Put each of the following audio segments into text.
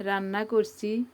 রান্না করছি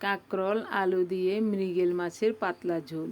কাঁকরোল, আলু দিয়ে মৃগেল মাছের পাতলা ঝোল।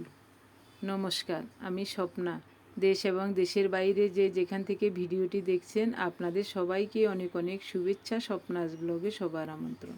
নমস্কার, আমি স্বপ্না। দেশ এবং দেশের বাইরে যে যেখান থেকে ভিডিওটি দেখছেন, আপনাদের সবাইকে অনেক অনেক শুভেচ্ছা, স্বপ্নাস ব্লগে সবার আমন্ত্রণ।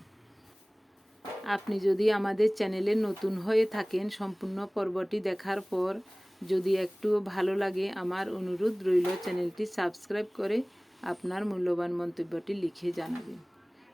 আপনি যদি আমাদের চ্যানেলে নতুন হয়ে থাকেন, সম্পূর্ণ পর্বটি দেখার পর যদি একটু ভালো লাগে, আমার অনুরোধ রইল চ্যানেলটি সাবস্ক্রাইব করে আপনার মূল্যবান মন্তব্যটি লিখে জানাবেন।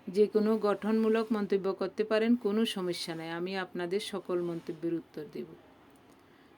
যে কোনো গঠনমূলক মন্তব্য করতে পারেন, কোনো সমস্যা নাই। আমি আপনাদের সকল মন্তব্যের উত্তর দেব।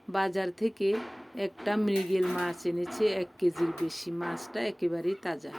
বাজার থেকে একটা মৃগেল মাছ এনেছে, এক কেজির বেশি। মাছটা একেবারেই তাজা।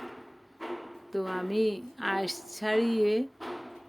তো আমি আঁশ ছাড়িয়ে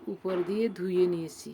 উপর দিয়ে ধুয়ে নিয়েছি।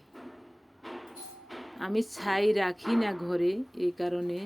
আমি ছাই রাখি না ঘরে এই কারণে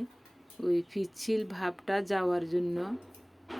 ওই পিচ্ছিল ভাবটা যাওয়ার জন্য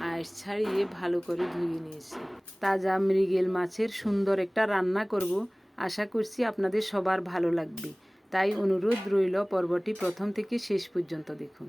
আঁশ ছাড়িয়ে ভালো করে ধুয়ে নিয়েছি। তাজা মৃগেল মাছের সুন্দর একটা রান্না করব। আশা করছি আপনাদের সবার ভালো লাগবে। তাই অনুরোধ রইল পর্বটি প্রথম থেকে শেষ পর্যন্ত দেখুন।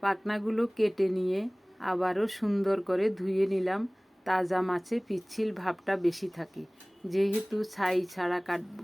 পাখনাগুলো কেটে নিয়ে আবারও সুন্দর করে ধুয়ে নিলাম। তাজা মাছে পিচ্ছিল ভাবটা বেশি থাকে। যেহেতু ছাই ছাড়া কাটব।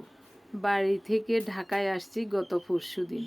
বাড়ি থেকে ঢাকায় আসছি গত পরশু দিন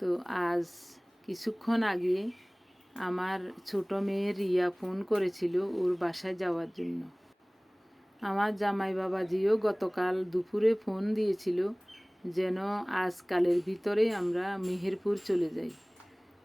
তো আজ কিছুক্ষণ আগে আমার ছোট মেয়ে রিয়া ফোন করেছিল ওর বাসায় যাওয়ার জন্য। আমার জামাই বাবাজিও গতকাল দুপুরে ফোন দিয়েছিল যেন আজকালের ভিতরে আমরা মেহেরপুর চলে যাই।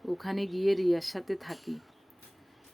ওখানে গিয়ে রিয়ার সাথে থাকি।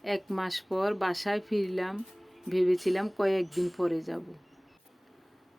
এক মাস পর বাসায় ফিরলাম, ভেবেছিলাম কয়েকদিন পরে যাব।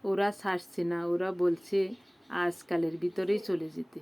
ওরা ছাড়ছে না, ওরা বলছে আজকালের ভিতরেই চলে যেতে।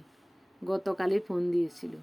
গতকালে ফোন দিয়েছিল।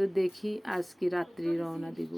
তো দেখি আজকে রাত্রি রওনা দেব।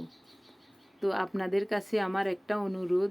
তো আপনাদের কাছে আমার একটা অনুরোধ,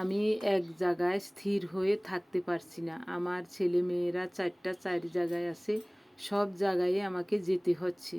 আমি এক জায়গায় স্থির হয়ে থাকতে পারছি না। আমার ছেলে মেয়েরা চারটা চার জায়গায় আছে, সব জায়গায় আমাকে যেতে হচ্ছে।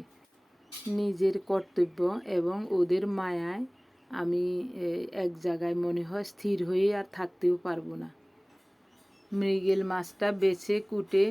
নিজের কর্তব্য এবং ওদের মায়ায় আমি এক জায়গায় মনে হয় স্থির হয়ে আর থাকতেও পারব না। মৃগেল মাছটা বেছে কুটে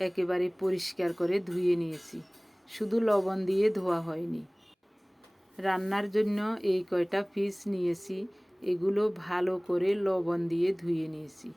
একেবারে পরিষ্কার করে ধুয়ে নিয়েছি। শুধু লবণ দিয়ে ধোয়া হয়নি। রান্নার জন্য এই কয়টা পিস নিয়েছি, এগুলো ভালো করে লবণ দিয়ে ধুয়ে নিয়েছি।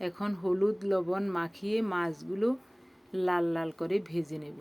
এখন হলুদ লবণ মাখিয়ে মাছগুলো লাল লাল করে ভেজে নেব।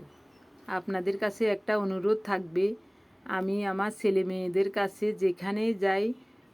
আপনাদের কাছে একটা অনুরোধ থাকবে, আমি আমার ছেলে মেয়েদের কাছে যেখানে যাই,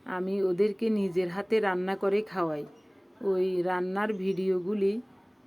আমি ওদেরকে নিজের হাতে রান্না করে খাওয়াই। ওই রান্নার ভিডিওগুলি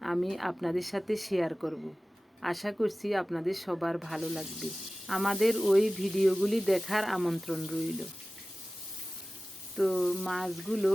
আমি আপনাদের সাথে শেয়ার করব। আশা করছি আপনাদের সবার ভালো লাগবে। আমাদের ওই ভিডিওগুলি দেখার আমন্ত্রণ রইল। তো মাছগুলো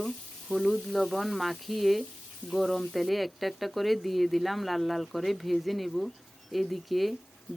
হলুদ লবণ মাখিয়ে গরম তেলে একটা একটা করে দিয়ে দিলাম লাল লাল করে ভেজে নেব। এদিকে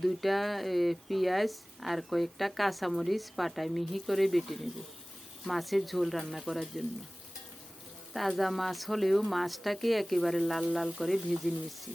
দুইটা এ, পেঁয়াজ আর কয়েকটা কাঁচামরিচ পাটায় মিহি করে বেটে নেব মাছের ঝোল রান্না করার জন্য। তাজা মাছ হলেও মাছটাকে একেবারে লাল লাল করে ভেজে নিয়েছি।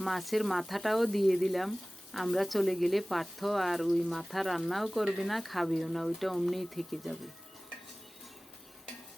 মাছের মাথাটাও দিয়ে দিলাম। আমরা চলে গেলে পার্থ আর ওই মাথা রান্নাও করবে না, খাবেও না, ওইটা অমনিই থেকে যাবে।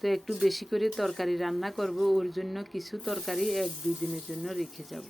তো একটু বেশি করে তরকারি রান্না করব, ওর জন্য কিছু তরকারি এক দুই দিনের জন্য রেখে যাব।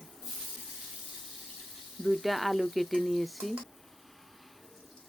দুইটা আলু কেটে নিয়েছি।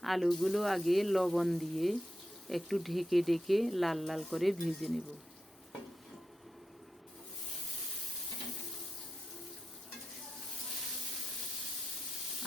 আলুগুলো আগে লবণ দিয়ে একটু ঢেকে ঢেকে লাল লাল করে ভেজে নেব।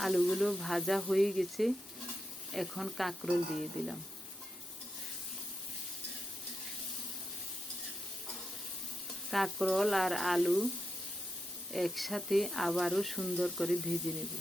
আলুগুলো ভাজা হয়ে গেছে, এখন কাঁকরোল দিয়ে দিলাম। কাঁকরোল আর আলু একসাথে আবারও সুন্দর করে ভেজে নেব।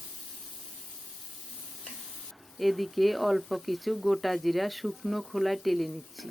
এদিকে অল্প কিছু গোটা জিরা শুকনো খোলায় টেলে নিচ্ছি।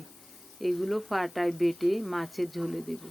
এগুলো পাটায় বেটে মাছের ঝোলে দেব।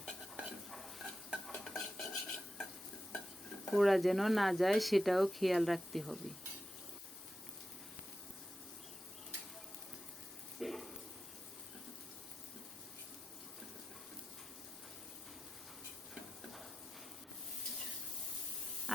পোড়া যেন না যায়, সেটাও খেয়াল রাখতে হবে।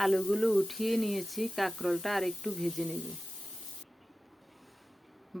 আলুগুলো উঠিয়ে নিয়েছি, কাঁকরোলটা আর একটু ভেজে নেব।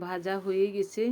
ভাজা হয়ে গেছে,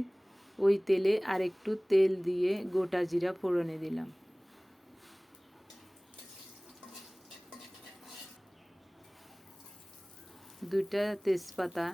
ওই তেলে আর একটু তেল দিয়ে গোটা জিরা ফোড়নে দিলাম। দুটা তেজপাতা,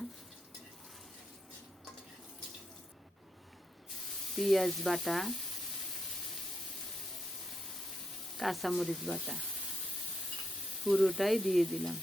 পেঁয়াজ বাটা, কাঁচামরিচ বাটা। পুরোটাই দিয়ে দিলাম।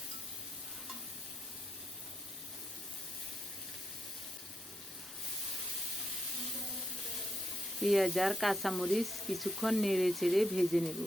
পেঁয়াজ আর কাঁচামরিচ কিছুক্ষণ নেড়ে চেড়ে ভেজে নেব।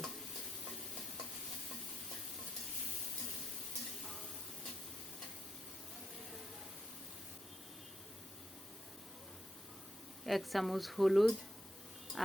এক চামচ হলুদ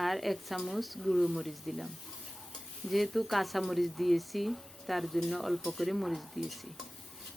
আর এক চামচ গুঁড়ো মরিচ দিলাম। যেহেতু কাঁচা মরিচ দিয়েছি, তার জন্য অল্প করে মরিচ দিয়েছি।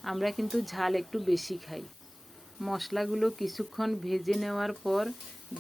আমরা কিন্তু ঝাল একটু বেশি খাই। মশলাগুলো কিছুক্ষণ ভেজে নেওয়ার পর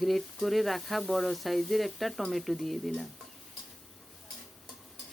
গ্রেট করে রাখা বড় সাইজের একটা টমেটো দিয়ে দিলাম।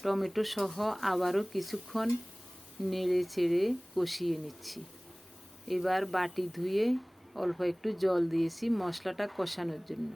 টমেটো সহ আবারও কিছুক্ষণ নেড়ে চেড়ে কষিয়ে নিচ্ছি। এবার বাটি ধুয়ে অল্প একটু জল দিয়েছি মশলাটা কষানোর জন্য।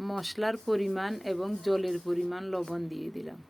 মশলার পরিমাণ এবং জলের পরিমাণ লবণ দিয়ে দিলাম।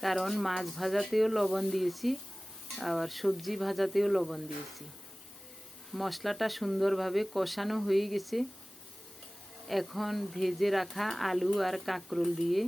কারণ মাছ ভাজাতেও লবণ দিয়েছি আর সবজি ভাজাতেও লবণ দিয়েছি। মশলাটা সুন্দরভাবে কষানো হয়ে গেছে। এখন ভেজে রাখা আলু আর কাঁকরোল দিয়ে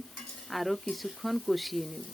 আরও কিছুক্ষণ কষিয়ে নেব।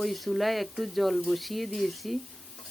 ওই চুলায় একটু জল বসিয়ে দিয়েছি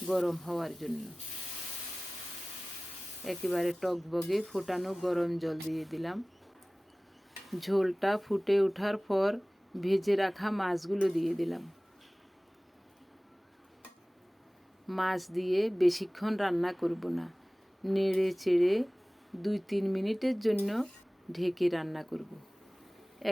গরম হওয়ার জন্য। একেবারে টকবগে ফোটানো গরম জল দিয়ে দিলাম। ঝোলটা ফুটে ওঠার পর ভেজে রাখা মাছগুলো দিয়ে দিলাম। মাছ দিয়ে বেশিক্ষণ রান্না করব না, নেড়ে চেড়ে দুই তিন মিনিটের জন্য ঢেকে রান্না করব।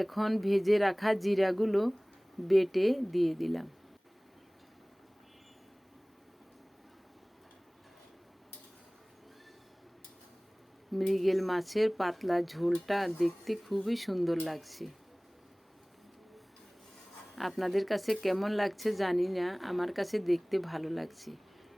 এখন ভেজে রাখা জিরাগুলো বেটে দিয়ে দিলাম। মৃগেল মাছের পাতলা ঝোলটা দেখতে খুবই সুন্দর লাগছে। আপনাদের কাছে কেমন লাগছে জানি না, আমার কাছে দেখতে ভালো লাগছে।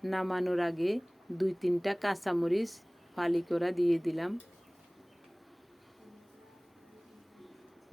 নামানোর আগে দুই তিনটা কাঁচামরিচ ফালি করা দিয়ে দিলাম।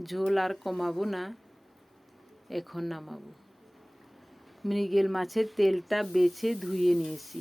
ঝোল আর কমাবো না, এখন নামাবো। মৃগেল মাছের তেলটা বেছে ধুয়ে নিয়েছি।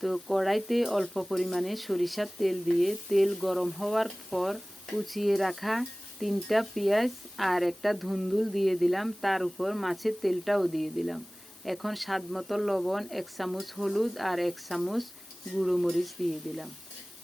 তো কড়াইতে অল্প পরিমাণে সরিষার তেল দিয়ে তেল গরম হওয়ার পর কুচিয়ে রাখা তিনটা পেঁয়াজ আর একটা ধুন্দুল দিয়ে দিলাম। তার উপর মাছের তেলটাও দিয়ে দিলাম। এখন স্বাদ মতো লবণ, এক চামচ হলুদ আর এক চামচ গুঁড়ো মরিচ দিয়ে দিলাম।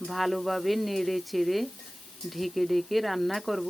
ভালোভাবে নেড়ে চেড়ে ঢেকে ঢেকে রান্না করব।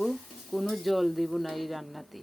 কোনো জল দেব না এই রান্নাতে।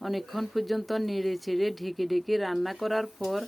অনেকক্ষণ পর্যন্ত নেড়ে চেড়ে ঢেকে ঢেকে রান্না করার পর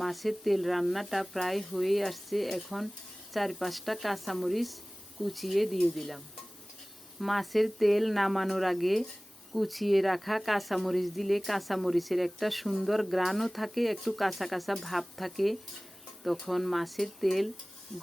মাছের তেল রান্নাটা প্রায় হয়ে আসছে। এখন চার পাঁচটা কাঁচামরিচ কুচিয়ে দিয়ে দিলাম। মাছের তেল নামানোর আগে কুচিয়ে রাখা কাঁচামরিচ দিলে কাঁচামরিচের একটা সুন্দর গ্রানও থাকে, একটু কাঁচা কাঁচা ভাব থাকে। তখন মাছের তেল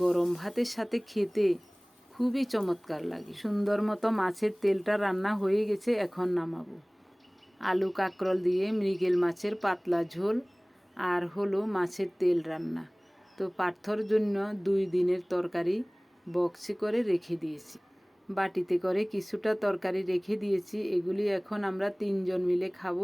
গরম ভাতের সাথে খেতে খুবই চমৎকার লাগে। সুন্দর মতো মাছের তেলটা রান্না হয়ে গেছে, এখন নামাবো। আলু কাঁকরোল দিয়ে মৃগেল মাছের পাতলা ঝোল আর হলো মাছের তেল রান্না। তো পার্থর জন্য দুই দিনের তরকারি বক্সে করে রেখে দিয়েছি। বাটিতে করে কিছুটা তরকারি রেখে দিয়েছি। এগুলি এখন আমরা তিনজন মিলে খাব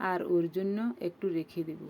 আর ওর জন্য একটু রেখে দেব।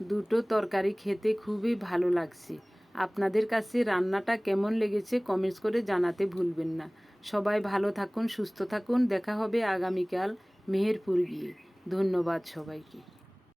দুটো তরকারি খেতে খুবই ভালো লাগছে। আপনাদের কাছে রান্নাটা কেমন লেগেছে কমেন্টস করে জানাতে ভুলবেন না। সবাই ভালো থাকুন, সুস্থ থাকুন। দেখা হবে আগামীকাল মেহেরপুর গিয়ে। ধন্যবাদ সবাইকে।